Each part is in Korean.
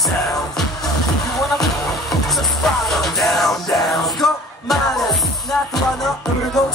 sound. If you w a n n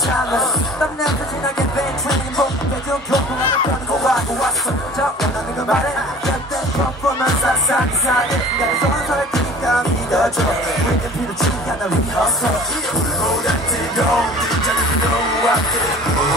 아 땀내 그진하게 뱅트인 몸매도 교통하는 편고 하고 왔어. 자, 원하는 걸 말해. 그때 퍼포먼스 상상해. 나를 소환할 테니 믿어줘. 우리는 피를 치니까 나 위허서. 불고 다뜨고 등장도 앞길은 뭐.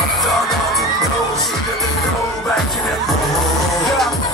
어떤 어둠도 시간도 밝히는 뭐.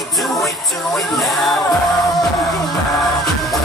it, do it, do it now. Bow, bow,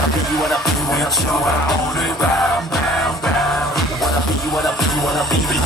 Wanna be, wanna be, wanna show. Only bow, bow, bow. Wanna be, wanna be, wanna be.